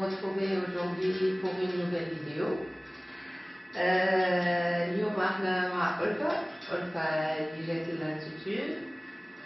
vous retrouver aujourd'hui pour une nouvelle vidéo. Euh, Nous parlons à Olpa, Olpa Digital Institute,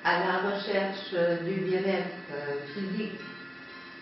à la recherche du bien-être euh, physique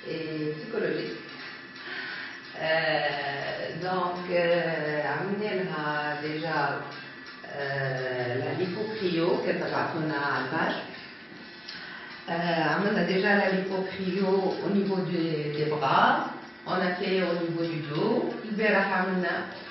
et psychologique. Euh, donc, Aminel a déjà la lipocrio, qu'elle à page. Euh, on a déjà la lipocrio au niveau des, des bras, on a fait au niveau du dos,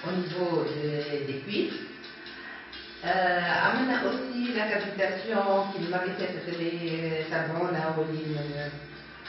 au niveau des, des cuisses. Euh, on a aussi la cavitation qui m'avait fait les savons là au lit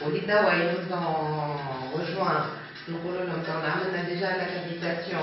au lit ils nous ont rejoint. Donc on a déjà la cavitation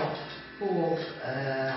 pour euh,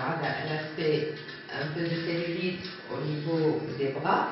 l'aspect un peu de cellulite au niveau des bras.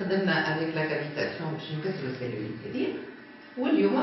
خدمنا avec la cavitation باش نكسروا السيلوليت هذه واليوم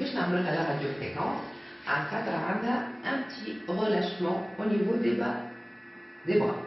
باش نعملوا لها لا راديو فريكونس عن خاطر عندها un petit relâchement au niveau des bas des bras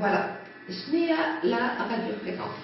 voilà شنو هي la radiofréquence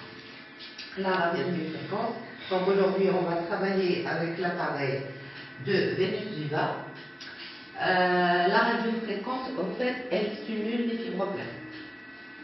la radiofréquence donc aujourd'hui on va travailler avec l'appareil de Vénus Viva euh, la radiofréquence au fait elle stimule les fibroblastes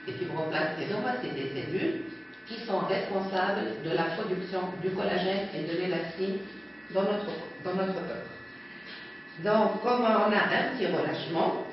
les fibroblastes c'est des cellules qui sont responsables de la production du collagène et de l'élastine dans notre, dans notre corps. Donc, comme on a un petit relâchement,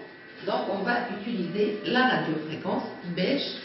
donc on va utiliser la radiofréquence beige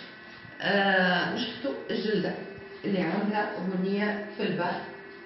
نشفتوا الجلدة اللي عندها هنية في البas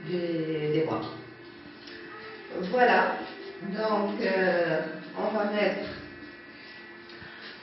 des bras. Voilà, donc euh, on va mettre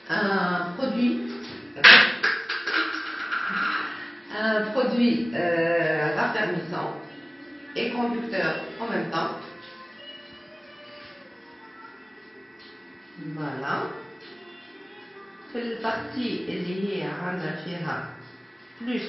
un produit un produit euh, raffermissant et conducteur en même temps. Voilà. C'est la partie liée à un plus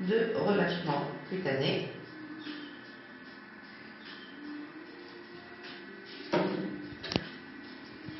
de relâchement cutané.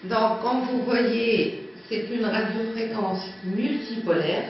Donc, comme vous voyez, c'est une radiofréquence multipolaire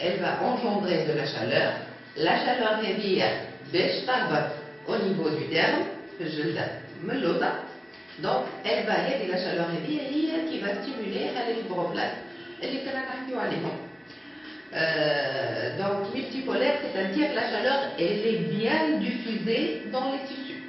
elle va engendrer de la chaleur la chaleur est au niveau du terme donc elle va aider la chaleur qui va stimuler les fibroblastes اللي كنا نحكيو عليهم donc multipolaire c'est-à-dire que la chaleur elle est bien diffusée dans les tissus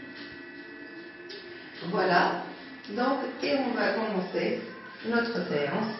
voilà donc et on va commencer notre séance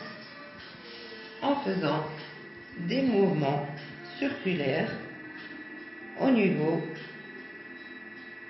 en faisant des mouvements circulaires au niveau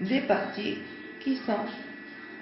des parties qui sont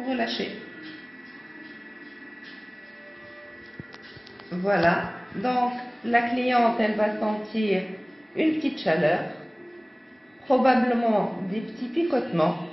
relâchées. Voilà, donc la cliente, elle va sentir une petite chaleur, probablement des petits picotements,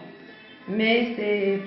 mais c'est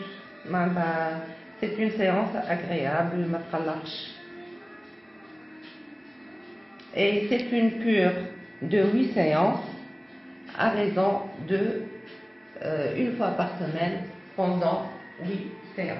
c'est une séance agréable, ma et c'est une cure de 8 séances à raison de euh, une fois par semaine pendant 8 séances.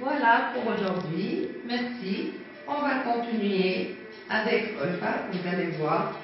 Voilà pour aujourd'hui. Merci. On va continuer avec Olfa. Vous allez voir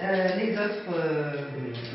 euh, les autres euh,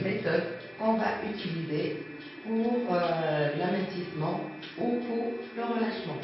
méthodes qu'on va utiliser pour l'amortissement ou pour le relâchement.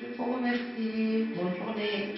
Je vous remercie. Bonne journée.